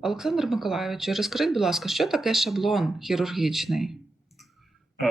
Олександр Миколайович, розкажіть, будь ласка, що таке шаблон хірургічний?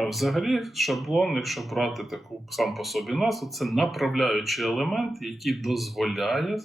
Взагалі, шаблон, якщо брати таку сам по собі назву, це направляючий елемент, який дозволяє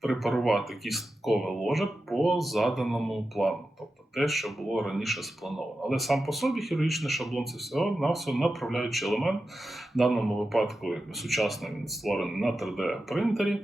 препарувати кісткове ложе по заданому плану, тобто те, що було раніше сплановано. Але сам по собі хірургічний шаблон це всього навсього направляючий елемент. В даному випадку сучасний він створений на 3D-принтері,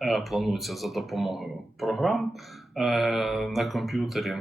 е, планується за допомогою програм е, на комп'ютері.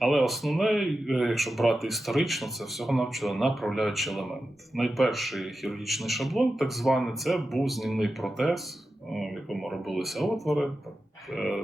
Але основний, е, якщо брати історично, це всього навчили направляючий елемент. Найперший хірургічний шаблон, так званий, це був знімний протез, в якому робилися отвори,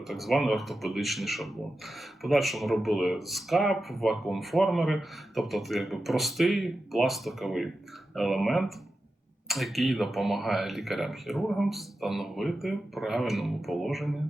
так званий ортопедичний шаблон. Подальшому робили скап, вакуум-формери, тобто це якби простий пластиковий елемент, який допомагає лікарям-хірургам встановити в правильному положенні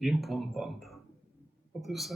імплантант. От і все.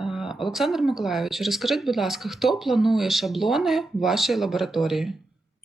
Е, Олександр Миколайович, розкажіть, будь ласка, хто планує шаблони в вашій лабораторії?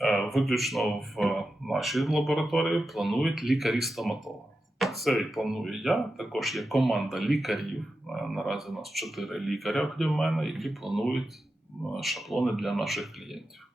Е, Виключно в е, нашій лабораторії планують лікарі-стоматологи. Це і планую я. Також є команда лікарів. Е, Наразі у нас чотири лікаря, окрім мене, які планують е, шаблони для наших клієнтів.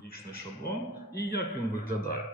Хірургічний шаблон і як він виглядає.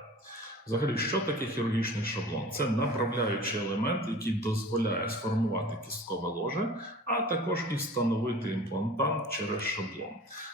Взагалі, що таке хірургічний шаблон? Це направляючий елемент, який дозволяє сформувати кісткове ложе, а також і встановити імплантант через шаблон.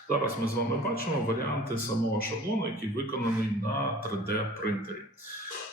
Зараз ми з вами бачимо варіанти самого шаблону, який виконаний на 3D-принтері.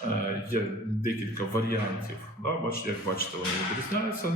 Е, є декілька варіантів. Да? Як бачите, вони відрізняються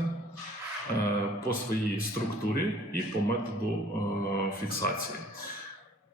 е, по своїй структурі і по методу е, фіксації.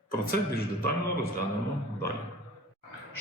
Про це більш детально розглянемо далі.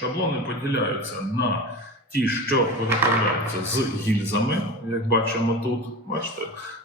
Шаблони поділяються на ті, що виготовляються з гільзами, як бачимо тут. Бачите,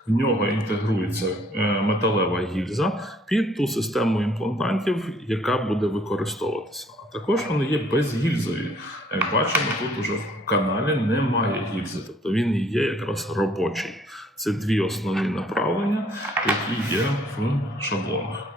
в нього інтегрується е, металева гільза під ту систему імплантантів, яка буде використовуватися. А також вони є безгільзові. Як бачимо, тут уже в каналі немає гільзи, тобто він є якраз робочий. Це дві основні направлення, які є в шаблонах.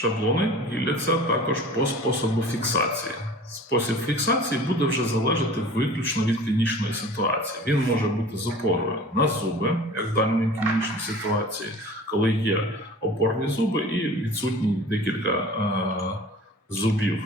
Шаблони діляться також по способу фіксації. Спосіб фіксації буде вже залежати виключно від клінічної ситуації. Він може бути з опорою на зуби, як в даній клінічній ситуації, коли є опорні зуби і відсутні декілька е, зубів.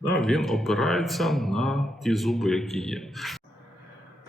Да, він опирається на ті зуби, які є.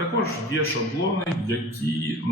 Також є шаблони, які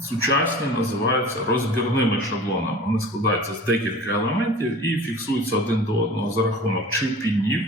сучасні називаються розбірними шаблонами. Вони складаються з декілька елементів і фіксуються один до одного за рахунок чи пінів,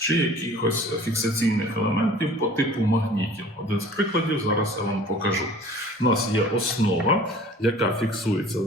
чи якихось фіксаційних елементів по типу магнітів. Один з прикладів зараз я вам покажу. У нас є основа, яка фіксується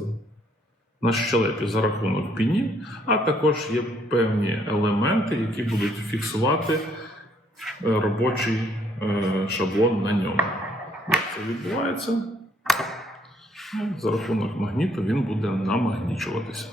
на щелепі за рахунок пінів, а також є певні елементи, які будуть фіксувати робочий е, шаблон на ньому. Це відбувається? Ну, За рахунок магніту він буде намагнічуватися.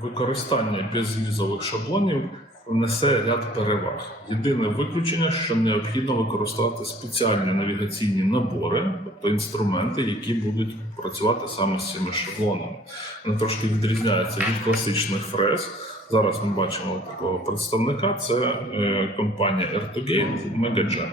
Використання безлізових шаблонів несе ряд переваг. Єдине виключення, що необхідно використовувати спеціальні навігаційні набори, тобто інструменти, які будуть працювати саме з цими шаблонами. Вони трошки відрізняються від класичних фрез. Зараз ми бачимо такого представника. Це е, компанія Ertogate Megagen.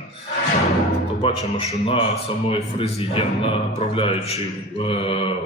Тобто бачимо, що на самої фрезі є направляючий е,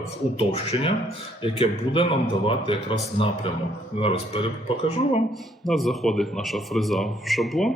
в утовщення, яке буде нам давати якраз напрямок. Зараз покажу вам. У нас заходить наша фреза в шаблон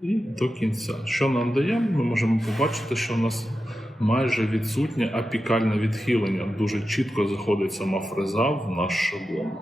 і до кінця. Що нам дає? Ми можемо побачити, що у нас майже відсутнє апікальне відхилення. Дуже чітко заходить сама фреза в наш шаблон.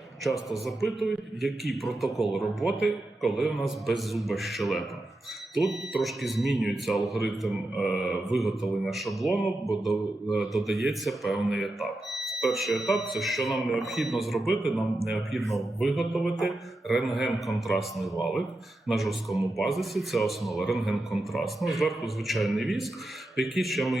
Часто запитують, який протокол роботи, коли у нас беззуба щелепа. Тут трошки змінюється алгоритм е, виготовлення шаблону, бо е, додається певний етап. Перший етап це що нам необхідно зробити. Нам необхідно виготовити рентген-контрастний валик на жорсткому базисі. Це основа рентген-контрастна. Зверху звичайний віск, в який ще ми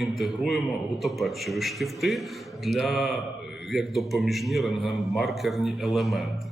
інтегруємо гутоперчеві штифти для е, як допоміжні рентген-маркерні елементи.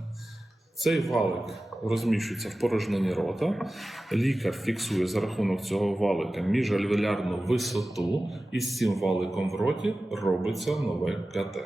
Цей валик розміщується в порожнині рота. Лікар фіксує за рахунок цього валика міжальвеолярну висоту, і з цим валиком в роті робиться нове КТ.